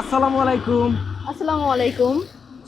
আসসালামু আলাইকুম। আসসালামু আলাইকুম।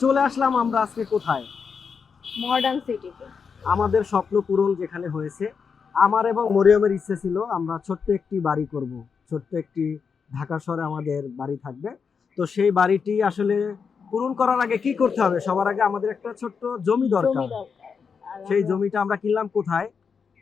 চলে আসলাম আমরা আজকে কোথায়? মডার্ন সিটিতে আমাদের স্বপ্ন পূরণ যেখানে হয়েছে আমার এবং মরিয়মের ইচ্ছে ছিল আমরা ছোট্ট একটি বাড়ি করব। ছোট্ট একটি ঢাকা শহরে আমাদের বাড়ি থাকবে। তো সেই বাড়িটি আসলে পূরণ করার আগে কি করতে হবে? সবার আগে আমাদের একটা ছোট্ট জমি দরকার। সেই জমিটা আমরা কিনলাম কোথায়?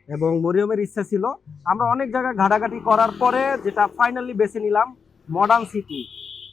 এবং মরিয়মের ইচ্ছা ছিল আমরা অনেক জায়গায় ঘাটাঘাটি করার পরে যেটা ফাইনালি বেছে নিলাম মডার্ন সিটি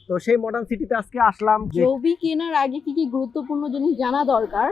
তো সেই মডার্ন সিটিতে আজকে আসলাম জমি কেনার আগে কি কি গুরুত্বপূর্ণ জিনিস জানা দরকার?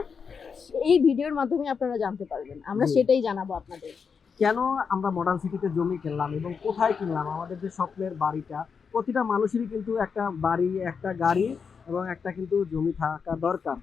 এই ভিডিওর মাধ্যমে আপনারা জানতে পারবেন। আমরা সেটাই জানাব আপনাদের। কেন আমরা মডার্ন সিটিতে জমি কিনলাম এবং কোথায় কিনলাম? আমাদের যে স্বপ্নের বাড়িটা প্রতিটা মানুষেরই কিন্তু একটা বাড়ি একটা গাড়ি এবং একটা কিন্তু জমি থাকা দরকার।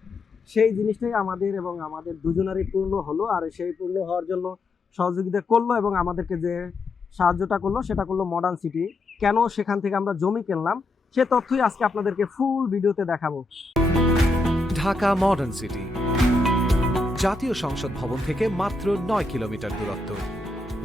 সেই জিনিসটাই আমাদের এবং আমাদের দুজনেরই পূর্ণ হলো আর সেই পূর্ণ হওয়ার জন্য সহযোগিতা করল এবং আমাদেরকে যে সাহায্যটা করল সেটা করল মডার্ন সিটি কেন সেখান থেকে আমরা জমি কিনলাম? সে তথ্যই আজকে আপনাদেরকে ফুল ভিডিওতে দেখাবো। ঢাকা মডার্ন সিটি জাতীয় সংসদ ভবন থেকে মাত্র নয় কিলোমিটার দূরত্ব,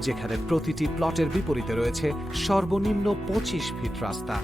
যেখানে প্রতিটি প্লটের বিপরীতে রয়েছে সর্বনিম্ন পঁচিশ ফিট রাস্তা।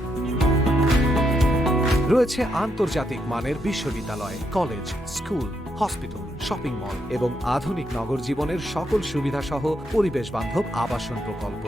রয়েছে আন্তর্জাতিক মানের বিশ্ববিদ্যালয় college school hospital shopping mall এবং আধুনিক নগর জীবনের সকল সুবিধা সহ পরিবেশ বান্ধব আবাসন প্রকল্প।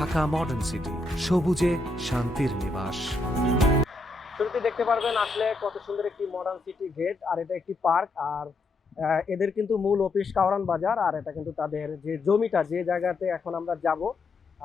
ঢাকা মডার্ন সিটি সবুজে শান্তির নিবাস। শুরুতে দেখতে পারবেন আসলে কত সুন্দর একটি মডার্ন সিটি গেট আর এটা একটি পার্ক আর এদের কিন্তু মূল অফিস কাওরান বাজার, আর এটা কিন্তু তাদের যে জমিটা, যে জায়গাতে এখন আমরা যাব,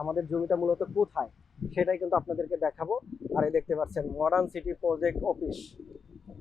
আমাদের জমিটা মূলত কোথায়, সেটাই কিন্তু আপনাদেরকে দেখাবো। আর এই দেখতে পাচ্ছেন মডার্ন সিটি প্রজেক্ট অফিস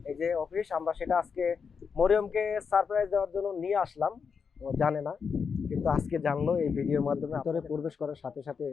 এই যে অফিস আমরা সেটা আজকে মরিয়মকে সারপ্রাইজ দেওয়ার জন্য নিয়ে আসলাম, ও জানে না। কিন্তু আজকে জানলো এই ভিডিওর মাধ্যমে ভিতরে প্রবেশ করার সাথে সাথে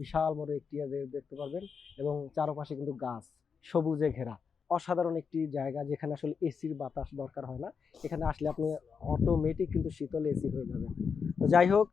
বিশাল বড় একটি দেখতে পারবেন এবং চারপাশে কিন্তু গাছ সবুজে ঘেরা। অসাধারণ একটি জায়গা যেখানে আসলে এসির বাতাস দরকার হয় না। এখানে আসলে আপনি অটোমেটিক কিন্তু শীতল এসি হয়ে যাবে তো যাই হোক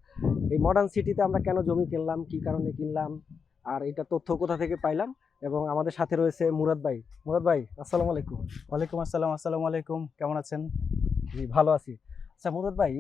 এই মডার্ন সিটিতে আমরা কেন জমি কিনলাম কি কারণে কিনলাম আর এটা তথ্য কোথা থেকে পাইলাম এবং আমাদের সাথে রয়েছে মুরাদ ভাই। মুরাদ ভাই আসসালামু আলাইকুম। ওয়ালাইকুম আসসালাম আসসালামু আলাইকুম। কেমন আছেন? জি ভালো আছি। আচ্ছা মুরাদ ভাই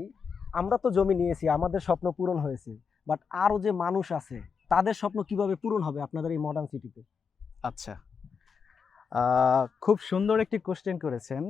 আমরা তো জমি নিয়েছি, আমাদের স্বপ্ন পূরণ হয়েছে বাট আরও যে মানুষ আছে, তাদের স্বপ্ন কীভাবে পূরণ হবে আপনাদের এই মডার্ন সিটিতে আচ্ছা। খুব সুন্দর একটি কোশ্চেন করেছেন।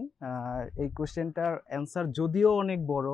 এই কোশ্চেনটার অ্যান্সার যদিও অনেক বড়,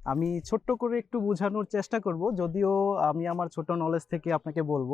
আমি ছোট্ট করে একটু বোঝানোর চেষ্টা করব, যদিও আমি আমার ছোট নলেজ থেকে আপনাকে বলব।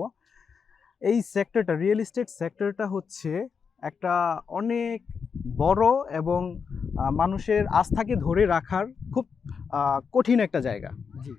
এই সেক্টরটা রিয়েল এস্টেট সেক্টরটা হচ্ছে একটা অনেক বড় এবং মানুষের আস্থাকে ধরে রাখার খুব কঠিন একটা জায়গা। জি।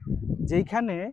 যেইখানে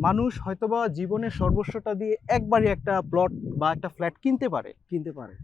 মানুষ হয়তোবা জীবনের সর্বস্বটা দিয়ে একবারই একটা প্লট বা একটা ফ্ল্যাট কিনতে পারে। কিনতে পারে।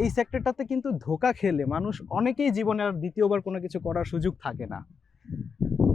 এই সেক্টরটাতে কিন্তু ধোকা খেলে মানুষ অনেকেই জীবনে আর দ্বিতীয়বার কোনো কিছু করার সুযোগ থাকে না।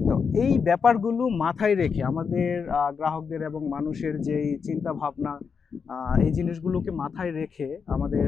তো এই ব্যাপারগুলো মাথায় রেখে আমাদের গ্রাহকদের এবং মানুষের যেই চিন্তা ভাবনা এই জিনিসগুলোকে মাথায় রেখে আমাদের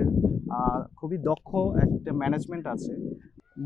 খুবই দক্ষ একটা ম্যানেজমেন্ট আছে।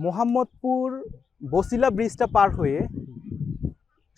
মোহাম্মদপুর বসিলা ব্রিজটা পার হয়ে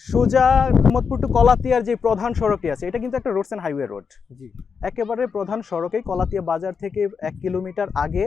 সোজা মোহাম্মদপুর টু কলাতিয়ার যে প্রধান সড়কটি আছে এটা কিন্তু একটা রোডস অ্যান্ড হাইওয়ে রোড জি। একেবারে প্রধান সড়কেই কলাতিয়া বাজার থেকে এক কিলোমিটার আগে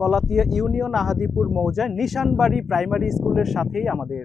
কলাতিয়া ইউনিয়ন আহাদিপুর মৌজায় নিশানবাড়ি প্রাইমারি স্কুলের সাথেই আমাদের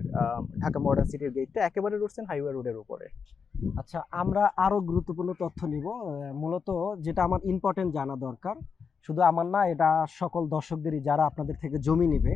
ঢাকা মডার্ন সিটির গেটটা একেবারে অ্যান্ড হাইওয়ে রোডের উপরে। আচ্ছা আমরা আরও গুরুত্বপূর্ণ তথ্য নিব। মূলত যেটা আমার ইম্পর্টেন্ট জানা দরকার শুধু আমার না এটা সকল দর্শকদেরই যারা আপনাদের থেকে জমি নেবে।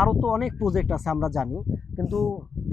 আরও তো অনেক প্রজেক্ট আছে আমরা জানি। কিন্তু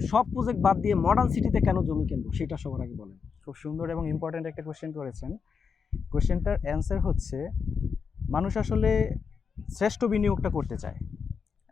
সব প্রজেক্ট বাদ দিয়ে মডার্ন সিটিতে কেন জমি কিনবো সেটা সবার আগে বলেন। খুব সুন্দর এবং ইম্পর্ট্যান্ট একটা কোশ্চেন করেছেন। কোশ্চেনটার অ্যান্সার হচ্ছে মানুষ আসলে শ্রেষ্ঠ বিনিয়োগটা করতে চায়।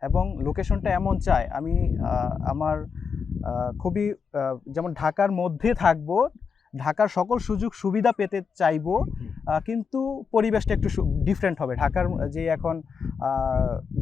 এবং লোকেশনটা এমন চায় আমি আমার খুবই যেমন ঢাকার মধ্যে থাকব ঢাকার সকল সুযোগ সুবিধা পেতে চাইব কিন্তু পরিবেশটা একটু ডিফারেন্ট হবে। ঢাকার যে এখন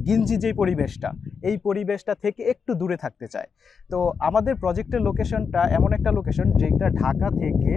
গিঞ্জি যেই পরিবেশটা এই পরিবেশটা থেকে একটু দূরে থাকতে চায়। তো আমাদের প্রজেক্টের লোকেশনটা এমন একটা লোকেশন যেটা ঢাকা থেকে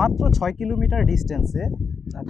মাত্র ছয় কিলোমিটার ডিস্টেন্সে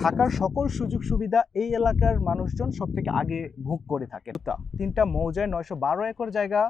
ঢাকার সকল সুযোগ সুবিধা এই এলাকার মানুষজন সব থেকে আগে ভোগ করে থাকে তিনটা মৌজায় নয়শো বারো একর জায়গা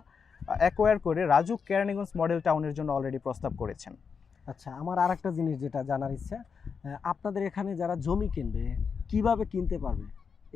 অ্যাকোয়ার করে রাজু কেরানীগঞ্জ মডেল টাউনের জন্য অলরেডি প্রস্তাব করেছেন। আচ্ছা আমার আর একটা জিনিস যেটা জানার ইচ্ছা আপনাদের এখানে যারা জমি কিনবে কীভাবে কিনতে পারবে?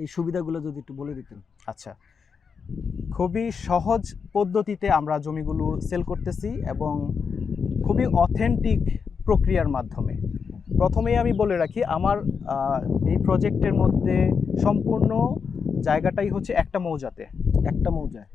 এই সুবিধাগুলো যদি একটু বলে দিতেন। আচ্ছা খুবই সহজ পদ্ধতিতে আমরা জমিগুলো সেল করতেছি এবং খুবই অথেন্টিক প্রক্রিয়ার মাধ্যমে। প্রথমেই আমি বলে রাখি আমার এই প্রজেক্টের মধ্যে সম্পূর্ণ জায়গাটাই হচ্ছে একটা মৌজাতে। একটা মৌজায়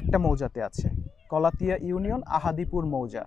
একটা মৌজাতে আছে। কলাতিয়া ইউনিয়ন আহাদিপুর মৌজা।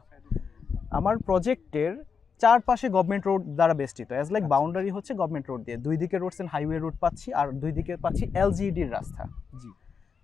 আমার প্রজেক্টের চারপাশে গভর্নমেন্ট রোড দ্বারা বেষ্টিত। As like. বাউন্ডারি হচ্ছে গভর্নমেন্ট রোড দিয়ে। দুই দিকে রোডস হাইওয়ে রোড পাচ্ছি আর দুই দিকে পাচ্ছি এলজিডির রাস্তা। জি।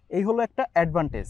এই হলো একটা অ্যাডভান্টেজ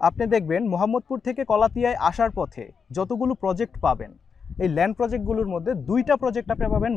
আপনি দেখবেন মোহাম্মদপুর থেকে কলাতিয়ায় আসার পথে যতগুলো প্রজেক্ট পাবেন এই ল্যান্ড প্রজেক্টগুলোর মধ্যে দুইটা প্রজেক্ট আপনি পাবেন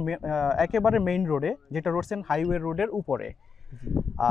একেবারে মেইন রোডে যেটা রোডসেন হাইওয়ে রোডের উপরে।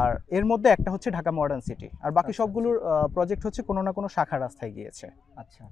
আর এর মধ্যে একটা হচ্ছে ঢাকা মডার্ন সিটি আর বাকি আচ্ছা, সবগুলোর প্রজেক্ট হচ্ছে কোনো না কোনো শাখা রাস্তায় গিয়েছে। আচ্ছা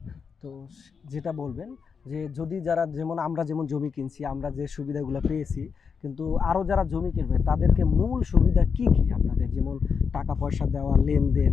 তো যেটা বলবেন যে যদি যারা যেমন আমরা যেমন জমি কিনছি আমরা যে সুবিধাগুলো পেয়েছি কিন্তু আরও যারা জমি কিনবে তাদেরকে মূল সুবিধা কি কি? আপনাদের যেমন টাকা পয়সা দেওয়া লেনদেন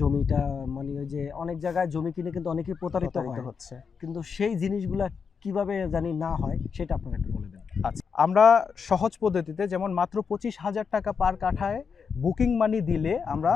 জমিটা মানে ওই যে অনেক জায়গায় জমি কিনে কিন্তু অনেকেই প্রতারিত হচ্ছে। কিন্তু সেই জিনিসগুলা কীভাবে জানি না হয় সেটা আপনারা একটু বলে দেন। আচ্ছা আমরা সহজ পদ্ধতিতে যেমন মাত্র পঁচিশ হাজার টাকা পার কাঠায় বুকিং মানি দিলে আমরা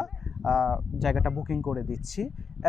জায়গাটা বুকিং করে দিচ্ছি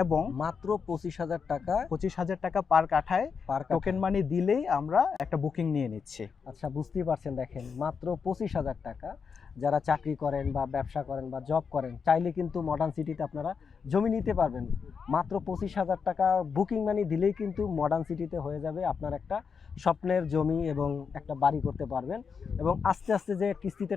এবং মাত্র পঁচিশ হাজার টাকা পঁচিশ হাজার টাকা পার কাঠায় পার টোকেন মানি দিলেই আমরা একটা বুকিং নিয়ে নিচ্ছি। আচ্ছা বুঝতেই পারছেন দেখেন মাত্র পঁচিশ হাজার টাকা। যারা চাকরি করেন বা ব্যবসা করেন বা জব করেন চাইলে কিন্তু মডার্ন সিটিতে আপনারা জমি নিতে পারবেন। মাত্র পঁচিশ হাজার টাকা বুকিং মানি দিলেই কিন্তু মডার্ন সিটিতে হয়ে যাবে আপনার একটা স্বপ্নের জমি এবং একটা বাড়ি করতে পারবেন এবং আস্তে আস্তে যে কিস্তিতে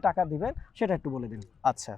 টাকা দিবেন সেটা একটু বলে দিন। আচ্ছা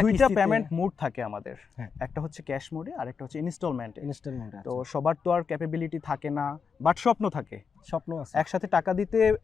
দুইটা পেমেন্ট মোড থাকে আমাদের। হ্যাঁ। একটা হচ্ছে ক্যাশ মোডে আর একটা হচ্ছে ইনস্টলমেন্টে ইনস্টলমেন্ট তো সবার তো আর ক্যাপাবিলিটি থাকে না বাট স্বপ্ন থাকে। স্বপ্ন আছে। একসাথে টাকা দিতে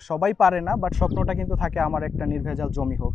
সবাই পারে না বাট স্বপ্নটা কিন্তু থাকে আমার একটা নির্ভেজাল জমি হোক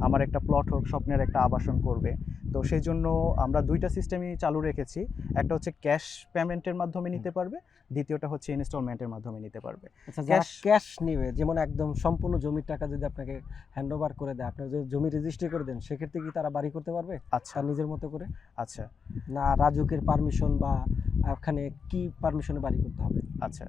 আমার একটা প্লট হোক স্বপ্নের একটা আবাসন করবে। তো সেই জন্য আমরা দুইটা সিস্টেমই চালু রেখেছি। একটা হচ্ছে ক্যাশ পেমেন্টের মাধ্যমে নিতে পারবে দ্বিতীয়টা হচ্ছে ইনস্টলমেন্টের মাধ্যমে নিতে পারবে। আচ্ছা যারা cash- ক্যাশ নেবে যেমন একদম সম্পূর্ণ জমির টাকা যদি আপনাকে হ্যান্ড ওভার করে দেয় আপনার যদি জমি রেজিস্ট্রি করে দেন সেক্ষেত্রে কি তারা বাড়ি করতে পারবে? আচ্ছা। নিজের মতো করে? আচ্ছা। না রাজুকের পারমিশন বা ওখানে কি পারমিশনে বাড়ি করতে হবে? আচ্ছা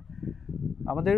আমাদের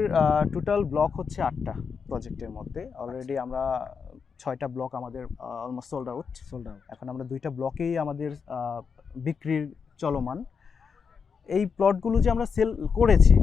টোটাল ব্লক হচ্ছে আটটা প্রজেক্টের মধ্যে। অলরেডি আমরা ছয়টা ব্লক আমাদের almost sold out sold out এখন আমরা দুইটা ব্লকেই আমাদের বিক্রির চলমান। এই প্লটগুলো যে আমরা সেল করেছি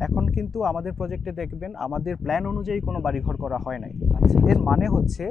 এখন কিন্তু আমাদের প্রজেক্টে দেখবেন আমাদের প্ল্যান অনুযায়ী কোনো বাড়িঘর করা হয় নাই। আচ্ছা এর মানে হচ্ছে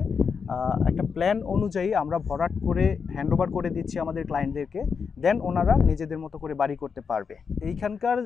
একটা প্ল্যান অনুযায়ী আমরা ভরাট করে হ্যান্ডওভার করে দিচ্ছি আমাদের ক্লায়েন্টদেরকে দেন ওনারা নিজেদের মতো করে বাড়ি করতে পারবে। এইখানকার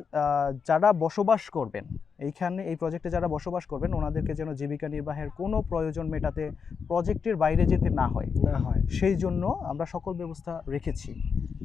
যারা বসবাস করবেন এইখানে এই প্রজেক্টে যারা বসবাস করবেন ওনাদেরকে যেন জীবিকা নির্বাহের কোনো প্রয়োজন মেটাতে প্রজেক্টের বাইরে যেতে না হয়। না হয়। সেই জন্য আমরা সকল ব্যবস্থা রেখেছি।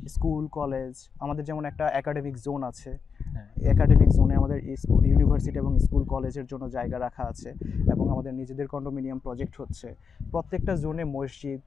স্কুল কলেজ আমাদের যেমন একটা একাডেমিক জোন আছে। একাডেমিক জোনে আমাদের স্কুল ইউনিভার্সিটি এবং স্কুল কলেজের জন্য জায়গা রাখা আছে এবং আমাদের নিজেদের কন্ডোমিনিয়াম প্রজেক্ট হচ্ছে। প্রত্যেকটা জোনে মসজিদ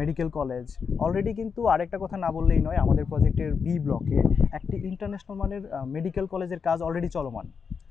মেডিকেল কলেজ অলরেডি কিন্তু আরেকটা কথা না বললেই নয় আমাদের প্রজেক্টের বি ব্লকে একটি ইন্টারন্যাশনাল মানের মেডিকেল কলেজের কাজ অলরেডি চলমান।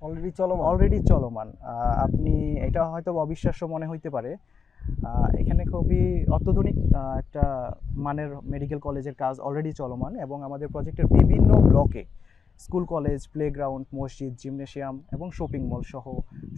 অলরেডি চলো অলরেডি চলমান। আপনি এটা হয়তো অবিশ্বাস্য মনে হইতে পারে। এখানে খুবই অত্যাধুনিক একটা মানের মেডিকেল কলেজের কাজ অলরেডি চলমান এবং আমাদের প্রজেক্টের বিভিন্ন ব্লকে স্কুল কলেজ প্লেগ্রাউন্ড মসজিদ জিমনেশিয়াম এবং শপিং মল সহ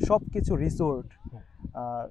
সব কিছু রিসোর্ট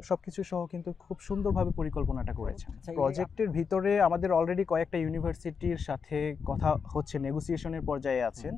সব কিছু সহ কিন্তু খুব সুন্দরভাবে পরিকল্পনাটা করেছেন প্রজেক্টের ভিতরে আমাদের অলরেডি কয়েকটা ইউনিভার্সিটির সাথে কথা হচ্ছে নেগোসিয়েশনের পর্যায়ে আছেন।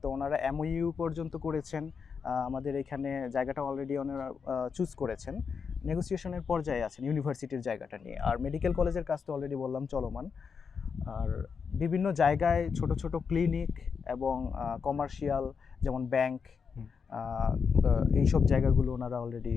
তো ওনারা এমওইউ পর্যন্ত করেছেন। আমাদের এখানে জায়গাটা অলরেডি ওনারা চুজ করেছেন। নেগোসিয়েশনের পর্যায়ে আছেন ইউনিভার্সিটির জায়গাটা নিয়ে। আর মেডিকেল কলেজের কাজ তো অলরেডি বললাম চলমান। আর বিভিন্ন জায়গায় ছোট ছোট ক্লিনিক এবং কমার্শিয়াল যেমন ব্যাংক। এইসব জায়গাগুলো ওনারা অলরেডি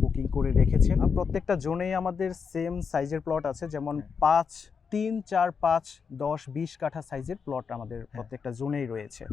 বুকিং করে রেখেছেন প্রত্যেকটা জোনেই আমাদের সেম সাইজের প্লট আছে যেমন হ্যাঁ। পাঁচ তিন চার পাঁচ দশ বিশ কাঠা সাইজের প্লট আমাদের হ্যাঁ। প্রত্যেকটা জোনেই রয়েছে।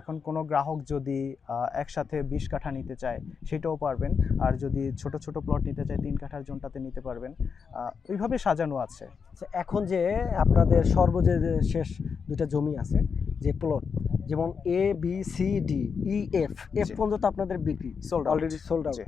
এখন কোনো গ্রাহক যদি একসাথে বিশ কাঠা নিতে চায় সেটাও পারবেন। আর যদি ছোট ছোট প্লট নিতে চায় তিন কাঠার জোনটাতে নিতে পারবেন। ওইভাবে সাজানো আছে। আচ্ছা, এখন যে আপনাদের সর্ব যে শেষ দুইটা জমি আছে যে প্লট যেমন A B C D E F F. পর্যন্ত আপনাদের বিক্রি sold already sold out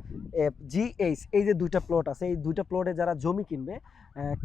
F G. H এই যে দুইটা প্লট আছে এই দুইটা প্লটে যারা জমি কিনবে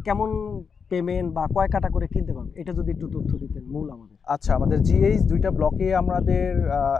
কেমন পেমেন্ট বা কয় কাটা করে কিনতে পারবে? এটা যদি একটু তথ্য দিতেন মূল আমাদের। আচ্ছা আমাদের জিএইচ দুইটা ব্লকে আমাদের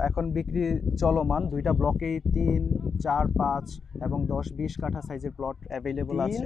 এখন বিক্রি চলমান। দুইটা ব্লকেই তিন চার পাঁচ এবং দশ বিশ কাঠা সাইজের প্লট অ্যাভেলেবল আছে।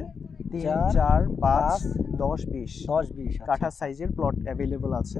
তিন চার, পাঁচ, দশ বিশ দশ বিশ আচ্ছা। কাঠা সাইজের প্লট অ্যাভেলেবল আছে।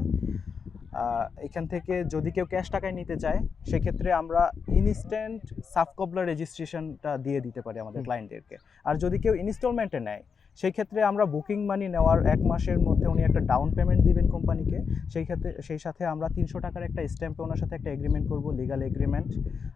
এখান থেকে যদি কেউ ক্যাশ টাকায় নিতে চায় সেক্ষেত্রে আমরা ইনস্ট্যান্ট সাবকবলার রেজিস্ট্রেশনটা দিয়ে দিতে পারি আমাদের ক্লায়েন্টদেরকে আর যদি কেউ ইনস্টলমেন্টে নেয় সেই ক্ষেত্রে আমরা বুকিং মানি নেওয়ার এক মাসের মধ্যে উনি একটা ডাউন পেমেন্ট দিবেন কোম্পানিকে সেই ক্ষেত্রে সেই সাথে আমরা তিনশো টাকার একটা স্ট্যাম্পে ওনার সাথে একটা এগ্রিমেন্ট করব লিগাল এগ্রিমেন্ট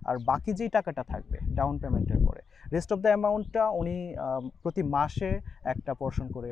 আর বাকি যেই টাকাটা থাকবে ডাউন পেমেন্টের পরে রেস্ট অফ দ্য অ্যামাউন্টটা উনি প্রতি মাসে একটা পোর্শন করে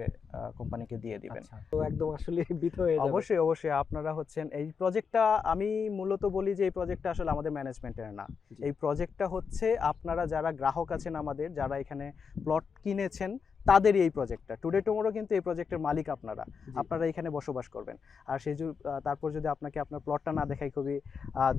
কোম্পানিকে দিয়ে দিবেন। আচ্ছা তো একদম আসলে হয়ে অবশ্যই অবশ্যই আপনারা হচ্ছেন এই প্রজেক্টটা আমি মূলত বলি যে এই প্রজেক্টটা আসলে আমাদের ম্যানেজমেন্টের না। এই প্রজেক্টটা হচ্ছে আপনারা যারা গ্রাহক আছেন আমাদের যারা এখানে প্লট কিনেছেন তাদেরই এই প্রজেক্টটা টুডে টুমোরো কিন্তু এই প্রজেক্টের মালিক আপনারা। আপনারা এখানে বসবাস করবেন। আর সেই যু- তারপর যদি আপনাকে আপনার প্লটটা না দেখাই খুবই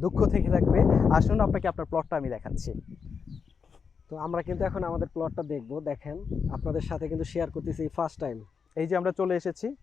দুঃখ থেকে থাকবে। আসুন আপনাকে আপনার প্লটটা আমি দেখাচ্ছি। তো আমরা কিন্তু এখন আমাদের প্লটটা দেখব। দেখেন আপনাদের সাথে কিন্তু শেয়ার করতেছি ফার্স্ট টাইম এই যে আমরা চলে এসেছি।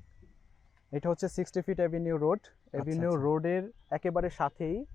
এটা হচ্ছে sixty feet avenue road avenue. রোডের একেবারে সাথেই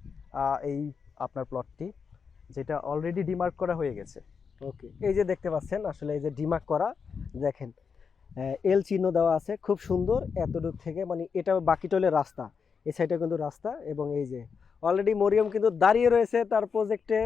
এই আপনার প্লটটি যেটা অলরেডি ডিমার্ক করা হয়ে গেছে। ওকে এই যে দেখতে পাচ্ছেন আসলে এই যে ডিমার্ক করা দেখেন এল চিহ্ন দেওয়া আছে খুব সুন্দর এতটুক থেকে মানে এটা বাকি টলে রাস্তা। এই সাইডে কিন্তু রাস্তা এবং এই যে অলরেডি মরিয়ম কিন্তু দাঁড়িয়ে রয়েছে তার প্রজেক্টে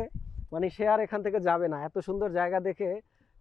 মানে সে আর এখান থেকে যাবে না। এত সুন্দর জায়গা দেখে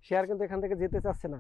সে আর কিন্তু এখান থেকে যেতে চাচ্ছে না।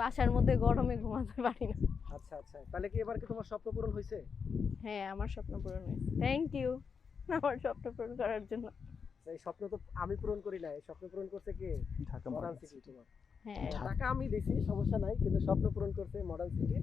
বাসার মধ্যে গরমে ঘুমাতে পারি না। আচ্ছা আচ্ছা। তাহলে কি এবার কি তোমার স্বপ্ন পূরণ হয়েছে? হ্যাঁ আমার স্বপ্ন পূরণ হয়েছে। থ্যাংক ইউ আমার স্বপ্ন পূরণ করার জন্য। এই স্বপ্ন তো আমি পূরণ করি না এই স্বপ্ন পূরণ করছে কে? ঢাকা মডার্ন। সিটি তোমার। হ্যাঁ। টাকা আমি দিছি সমস্যা নাই কিন্তু স্বপ্ন পূরণ করছে মডার্ন সিটি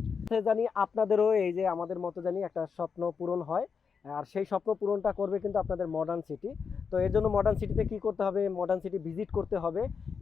জানি আপনাদেরও এই যে আমাদের মতো জানি একটা স্বপ্ন পূরণ হয় আর সেই স্বপ্ন পূরণটা করবে কিন্তু আপনাদের মডার্ন সিটি তো এর জন্য মডার্ন সিটিতে কি করতে হবে? মডার্ন সিটি ভিজিট করতে হবে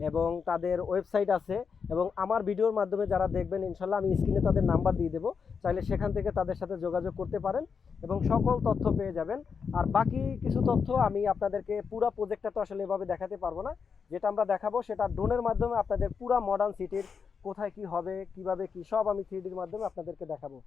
এবং তাদের ওয়েবসাইট আছে এবং আমার ভিডিওর মাধ্যমে যারা দেখবেন, ইনশাল্লাহ আমি স্ক্রিনে তাদের নাম্বার দিয়ে দেবো। চাইলে সেখান থেকে তাদের সাথে যোগাযোগ করতে পারেন এবং সকল তথ্য পেয়ে যাবেন। আর বাকি কিছু তথ্য আমি আপনাদেরকে পুরো প্রজেক্টটা তো আসলে এভাবে দেখাতে পারব না। যেটা আমরা দেখাবো সেটা ড্রোনের মাধ্যমে আপনাদের পুরো মডার্ন সিটির কোথায় কি হবে, কীভাবে কি, সব আমি থ্রিডির মাধ্যমে আপনাদেরকে দেখাবো।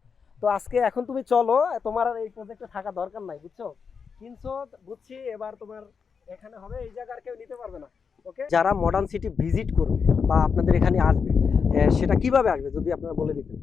তো আজকে এখন তুমি চলো, তোমার আর এই প্রজেক্টে থাকা দরকার নাই, বুঝছ? কিনছো বুঝছি এবার তোমার এখানে হবে, এই জায়গা আর কেউ নিতে পারবে না। যারা মডার্ন সিটি ভিজিট করবে বা আপনাদের এখানে আসবে সেটা কীভাবে আসবে যদি আপনারা বলে দিতেন?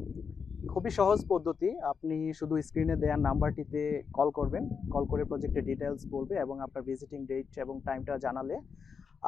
খুবই সহজ পদ্ধতি। আপনি শুধু স্ক্রিনে দেওয়া নাম্বারটিতে কল করবেন। কল করে প্রজেক্টের ডিটেলস বলবে এবং আপনার ভিজিটিং ডেট এবং টাইমটা জানালে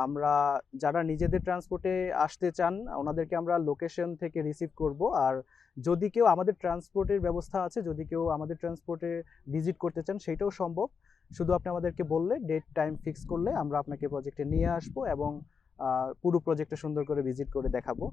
আমরা যারা নিজেদের ট্রান্সপোর্টে আসতে চান ওনাদেরকে আমরা লোকেশন থেকে রিসিভ করব। আর যদি কেউ আমাদের ট্রান্সপোর্টের ব্যবস্থা আছে যদি কেউ আমাদের ট্রান্সপোর্টে ভিজিট করতে চান সেটাও সম্ভব। শুধু আপনি আমাদেরকে বললে ডেট টাইম ফিক্স করলে আমরা আপনাকে প্রজেক্টে নিয়ে আসব এবং পুরো প্রজেক্টটা সুন্দর করে ভিজিট করে দেখাবো।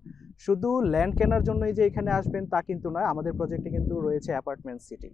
শুধু ল্যান্ড কেনার জন্যই যে এখানে আসবেন তা কিন্তু নয়, আমাদের প্রজেক্টে কিন্তু রয়েছে অ্যাপার্টমেন্ট সিটি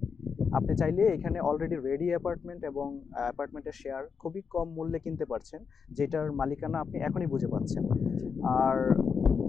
আপনি চাইলে এখানে অলরেডি রেডি অ্যাপার্টমেন্ট এবং অ্যাপার্টমেন্টের শেয়ার খুবই কম মূল্যে কিনতে পারছেন, যেটার মালিকানা আপনি এখনই বুঝে পাচ্ছেন। আর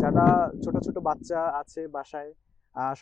যারা ছোট ছোট বাচ্চা আছে বাসায়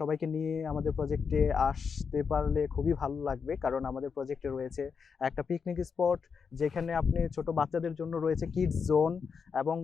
সবাইকে নিয়ে আমাদের প্রজেক্টে আসতে পারলে খুবই ভালো লাগবে। কারণ আমাদের প্রজেক্টে রয়েছে একটা পিকনিক স্পট যেখানে আপনি ছোট বাচ্চাদের জন্য রয়েছে কিডস জোন এবং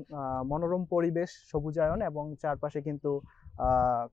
মনোরম পরিবেশ, সবুজায়ন এবং চারপাশে কিন্তু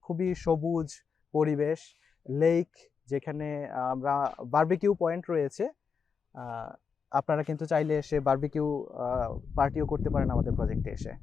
খুবই সবুজ পরিবেশ। লেক যেখানে আমরা বারবিকিউ পয়েন্ট রয়েছে। আপনারা কিন্তু চাইলে এসে বারবিকিউ পার্টিও করতে পারেন আমাদের প্রজেক্টে এসে।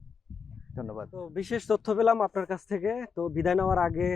ধন্যবাদ। তো বিশেষ তথ্য পেলাম আপনার কাছ থেকে। তো বিদায় নেওয়ার আগে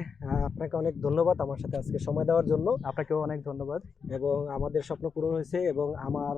আপনাকে অনেক ধন্যবাদ আমার সাথে আজকে সময় দেওয়ার জন্য। আপনাকেও অনেক ধন্যবাদ। এবং আমাদের স্বপ্ন পূরণ হয়েছে এবং আমার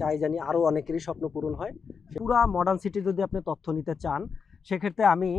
চাই জানি আরও অনেকেরই স্বপ্ন পূরণ হয়। পুরা মডার্ন সিটি যদি আপনি তথ্য নিতে চান সেক্ষেত্রে আমি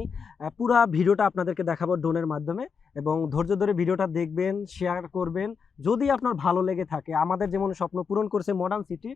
পুরা ভিডিওটা আপনাদেরকে দেখাবো ড্রোনের মাধ্যমে। এবং ধৈর্য ধরে ভিডিওটা দেখবেন শেয়ার করবেন। যদি আপনার ভালো লেগে থাকে, আমাদের যেমন স্বপ্ন পূরণ করছে মডার্ন সিটি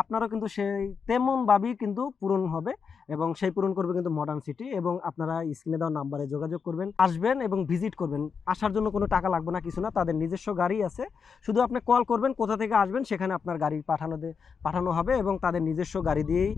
আপনারও কিন্তু সেই তেমনভাবেই কিন্তু পূরণ হবে এবং সেই পূরণ করবে কিন্তু মডার্ন সিটি এবং আপনারা স্ক্রিনে দেওয়া নাম্বারে যোগাযোগ করবেন, আসবেন এবং ভিজিট করবেন। আসার জন্য কোনো টাকা লাগবে না, কিছু না, তাদের নিজস্ব গাড়ি আছে। শুধু আপনি কল করবেন, কোথা থেকে আসবেন সেখানে আপনার গাড়ি পাঠানো পাঠানো হবে এবং তাদের নিজস্ব গাড়ি দিয়েই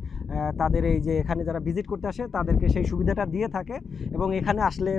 তাদের এই যে এখানে যারা ভিজিট করতে আসে, তাদেরকে সেই সুবিধাটা দিয়ে থাকে এবং এখানে আসলে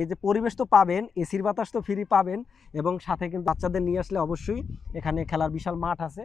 এই যে পরিবেশ তো পাবেন এসির বাতাস তো ফ্রি পাবেন এবং সাথে কিন্তু বাচ্চাদের নিয়ে আসলে অবশ্যই এখানে খেলার বিশাল মাঠ আছে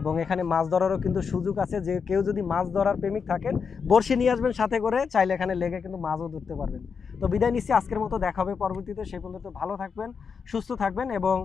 এবং এখানে মাছ ধরারও কিন্তু সুযোগ আছে যে কেউ যদি মাছ ধরার প্রেমিক থাকেন, বড়শি নিয়ে আসবেন সাথে করে, চাইলে এখানে লেগে কিন্তু মাছও ধরতে পারবেন। তো বিদায় নিচ্ছি, আজকের মতো দেখা হবে পরবর্তীতে সেই পর্যন্ত ভালো থাকবেন, সুস্থ থাকবেন এবং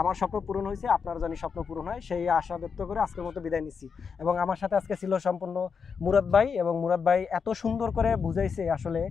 আমার স্বপ্ন পূরণ হয়েছে, আপনার জানি স্বপ্ন পূরণ হয়, সেই আশা ব্যক্ত করে আজকের মতো বিদায় নিচ্ছি। এবং আমার সাথে আজকে ছিল সম্পূর্ণ মুরাদ ভাই এবং মুরাদ ভাই এত সুন্দর করে বুঝাইছে আসলে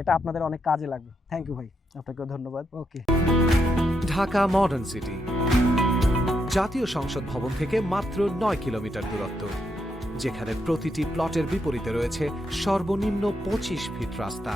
এটা আপনাদের অনেক কাজে লাগবে। থ্যাংক ইউ ভাই। আপনাকেও ধন্যবাদ। ওকে ঢাকা মডার্ন সিটি জাতীয় সংসদ ভবন থেকে মাত্র নয় কিলোমিটার দূরত্ব, যেখানে প্রতিটি প্লটের বিপরীতে রয়েছে সর্বনিম্ন পঁচিশ ফিট রাস্তা।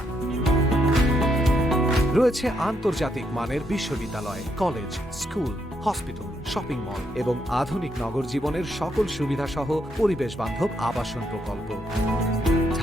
রয়েছে আন্তর্জাতিক মানের বিশ্ববিদ্যালয়, college, school, hospital, shopping mall এবং আধুনিক নগর জীবনের সকল সুবিধা সহ পরিবেশ বান্ধব আবাসন প্রকল্প।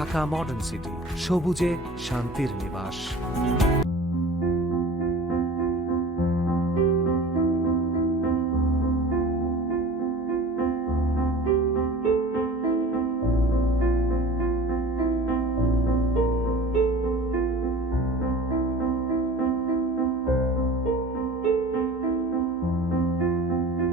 ঢাকা মডার্ন সিটি সবুজে শান্তির নিবাস।